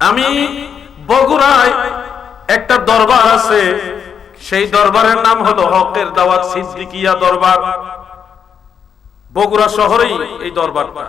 আমি বগুড়ায় একটা দরবার আছে, সেই দরবারের নাম হলো হকের দাওয়াত সিদ্দিকিয়া দরবার। বগুড়া শহরেই এই দরবারটা।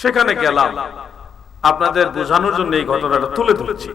সেখানে গেলাম। আপনাদের বোঝানোর জন্য এই ঘটনাটা তুলে ধরেছি।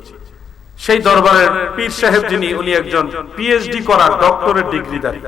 সেই দরবারের পীর সাহেব যিনি, উনি একজন পিএইচডি করা ডক্টরের ডিগ্রিধারী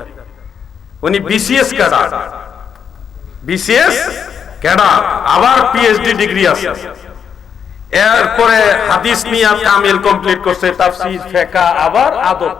উনি বিসিএস ক্যাডার বিসিএস ক্যাডার আবার পিএইচডি ডিগ্রি আছে। এরপরে হাদিস নিয়ে কামিল কমপ্লিট করছে, তাফসীর ফিকহ আবার আদব।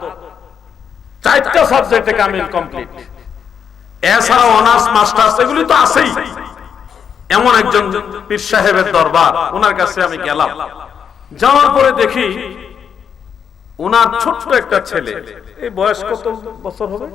চারটা সাবজেক্টে কামিল কমপ্লিট এছাড়া অনার্স মাস্টার্স এগুলি তো আছেই। এমন একজন পীর সাহেবের দরবার, ওনার কাছে আমি গেলাম। যাওয়ার পরে দেখি ওনার ছোট্ট একটা ছেলে, এই বয়স কত বছর হবে?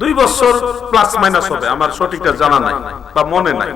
দুই বছর প্লাস মাইনাস হবে, আমার সঠিকটা জানা নাই বা মনে নাই।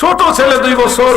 ছোট ছেলে দুই বছর,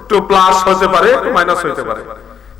একটু প্লাস হতে পারে মাইনাস হতে পারে।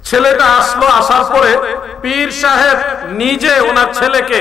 ছেলেটা আসলো, আসার পরে পীর সাহেব নিজে ওনার ছেলেকে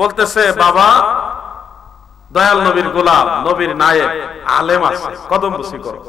বলতেছে, বাবা, দয়াল নবীর গোলাম, নবীর নায়েক, আলেম আছে, কদম বসি করো।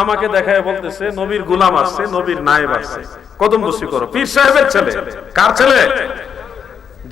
আমাকে দেখায় বলতেছে, নবীর গোলাম আছে, নবীর নায়েব আছে, কদম বসি করো। পীর সাহেবের ছেলে, কার ছেলে?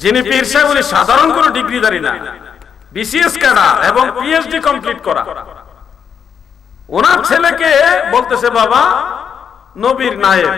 যিনি পীর সাহেব, উনি সাধারণ কোনো ডিগ্রিধারী না। বিসিএস ক্যাডার এবং পিএইচডি কমপ্লিট করা। ওনার ছেলেকে বলতেছে বাবা নবীর নায়েব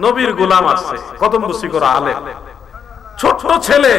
নবীর গোলাম আছে কদম বসি করো আলেম। ছোট ছেলে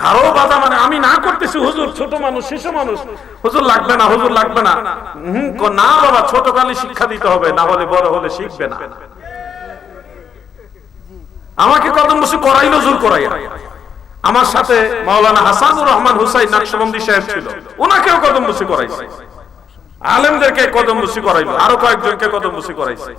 কারও বাধা মানে আমি না করতেছি হুজুর ছোট মানুষ শিশু মানুষ। হুজুর লাগবে না হুজুর লাগবে না। হুম, না বাবা ছোট কালে শিক্ষা দিতে হবে না হলে বড় হলে শিখবে না। আমাকে কদম বসে করাইলো জোর করাই আমার সাথে মাওলানা হাসানুর রহমান হুসাইন নাকশবন্দি সাহেব ছিল। ওনাকেও কদম বসে করাইছে। আলেমদেরকে কদম বসি করাইলো, আরও কয়েকজনকে কদম বসি করাইছে।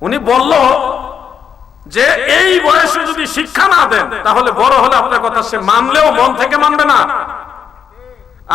উনি বলল যে, এই বয়সে যদি শিক্ষা না দেন, তাহলে বড় হলে আপনার কথা সে মানলেও মন থেকে মানবে না।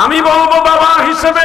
আমি বলব বাবা হিসেবে,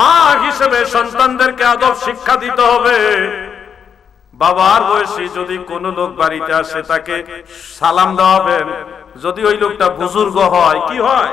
মা হিসেবে সন্তানদেরকে আদব শিক্ষা দিতে হবে। বাবার বয়সী যদি কোন লোক বাড়িতে আসে, তাকে সালাম দেওয়াবেন। যদি ওই লোকটা বুজুর্গ হয়, কি হয়?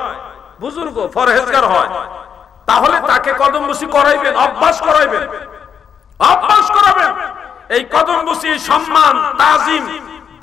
বুজুর্গ ফরহেজগার হয়। তাহলে তাকে কদম বসি করাইবেন, অভ্যাস করাইবেন। অভ্যাস করাবেন। এই কদম বসি সম্মান, তাজিম,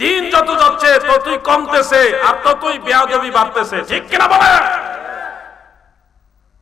দিন যত যাচ্ছে, ততই কমতেছে আর ততই বেয়াদবি বাড়তেছে। ঠিক কিনা বলে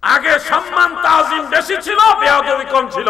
আগে সম্মান, তাজিম বেশি ছিল, বেয়াদবি কম ছিল।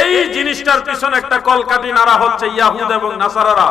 এই জিনিসটার পিছনে একটা কলকাটি নাড়া হচ্ছে ইয়াহুদ এবং নাসারারা,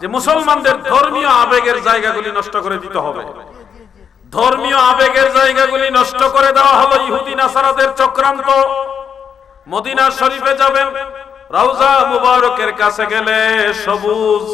যে মুসলমানদের ধর্মীয় আবেগের জায়গাগুলি নষ্ট করে দিতে হবে। ধর্মীয় আবেগের জায়গাগুলি নষ্ট করে দেওয়া হলো ইহুদি নাসারাদের চক্রান্ত। মদিনা শরীফে যাবেন রাউজা মুবারকের কাছে গেলে সবুজ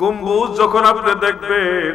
গম্বুজ যখন আপনি দেখবেন,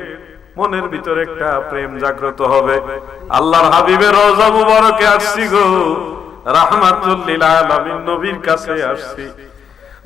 মনের ভিতরে একটা প্রেম জাগ্রত হবে। আল্লাহর হাবিবের রওজা মুবারকে আসছি গো, রাহমাতুল্লিল আলামিন নবীর কাছে আসছি।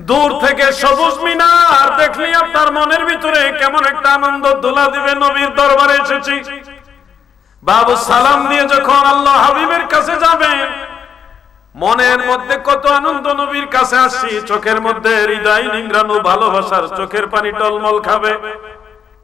দূর থেকে সবুজ মিনার দেখলি আপনার মনের ভিতরে কেমন একটা আনন্দ দোলা দিবে নবীর দরবারে এসেছি। বাবু সালাম দিয়ে যখন আল্লাহ হাবিবের কাছে যাবেন, মনের মধ্যে কত আনন্দ নবীর কাছে আসছি চোখের মধ্যে হৃদয় নিংরানো ভালোবাসার চোখের পানি টলমল খাবে।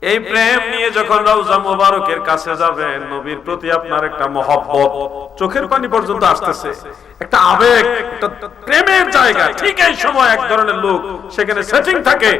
এই প্রেম নিয়ে যখন রওজা মোবারকের কাছে যাবেন, নবীর প্রতি আপনার একটা মহব্বত চোখের পানি পর্যন্ত আসতেছে। একটা আবেগ, একটা প্রেমের জায়গা। ঠিক এই সময় এক ধরনের লোক সেখানে সেটিং থাকে,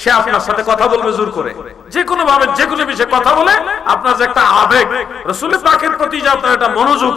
সে আপনার সাথে কথা বলবে জোর করে। যে কোনো ভাবে, যে কোনো বিষয়ে কথা বলে আপনার যে একটা আবেগ রসুলের পাকের প্রতি যে আপনার একটা মনোযোগ,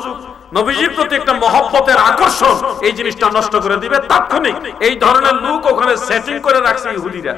নবীজির প্রতি একটা মহব্বতের আকর্ষণ, এই জিনিসটা নষ্ট করে দিবে তাৎক্ষণিক। এই ধরনের লোক ওখানে সেটিং করে রাখছে ইহুদিরা।